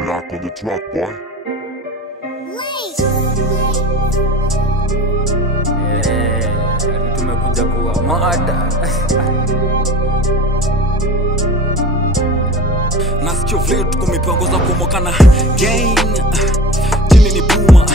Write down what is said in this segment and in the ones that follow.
Black on the track, boy. Eh, tumekuja kuwa mada. Nasikio vile tuko mipango za kuomokana gain. Chini ni puma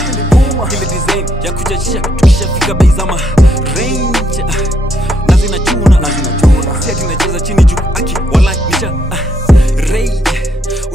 ile design ya kuchachisha tukishafika bei za ma range. Na zinachuna. Na zinachuna. Si ati chini juu aki wala nicha rage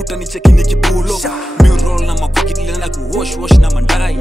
utanicheki ni kibulo. Mirol na makukidile na kuwash wash na mandai.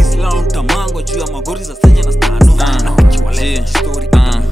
Islam tamango juu ya magori za senya na stano. Na ukiwalea story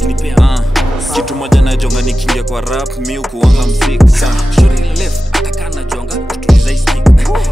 nipea kitu moja najonga nikiingia kwa rap mi ukuanga mzik shuri left atakaa najonga kutuliza hii stick.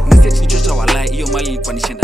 Nasiach nichocha walai hiyo mali ilikuwa nishinda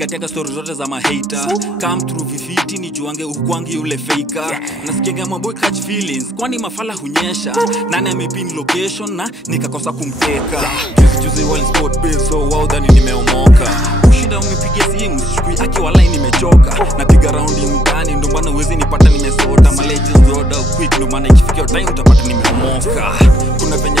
zingatiaga stori zote za mahata come through vifiti ni juange ukwangi ule faker. Nasikianga mambo catch feelings kwani mafala hunyesha. Nani amepin location na nikakosa kumteka. Juzi juzi wali sport bill so wow dhani nimeomoka. Ushinda umepiga simu sichukui akiwalai nimechoka napiga raundi mtani ndo maana uwezi nipata nimesota. Malegends roda quick ndo maana ikifikia time utapata nimeomoka. Kuna venye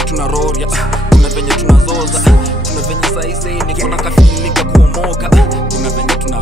tuna roria kuna venye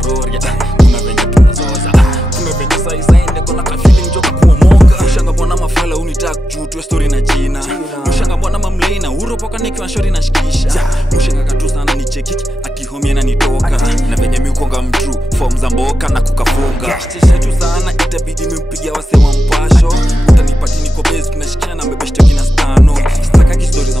kuna rorya kuna venye tunazoza. Kuna venye saisai nikona kafili njoka kuomoka ushanga bwana mafala unitak juu tuwe stori na jina. Ushanga bwana mamleina uropoka nikiwa shori na shikisha. Ushanga katu sana ni chekiki atihomie na nitoka. Na venye miukonga mtru fom za mboka na kukafunga. Shetu sana itabidi mimpigia wase wa mpasho. Utanipati niko bezi tunashikia na mbebeshto kina stano. Stakagi stori za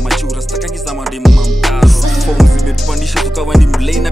machura stakagi za mademu mamtaro. Fom zimetupandisha tukawa ni mlei napigia mamako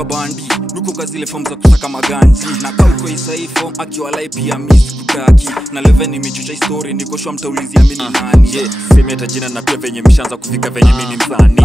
niko kabandi luko ka zile fomu za kusaka maganji na kauko isai fom akiwalai pia miskutaki na leve nimechucha histori nikoshwa mtaulizia mini nani. yeah, semeta jina na pia venye mshaanza kufika venye mini msani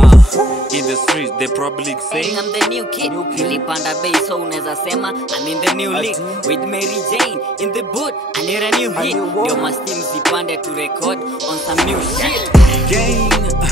in the streets they probably say I'm the new kid. Nilipanda bay so unaweza sema I'm in the new league with Mary Jane in the boot. I need a new hit. Ndio mastim zipande to record on some new shit. gain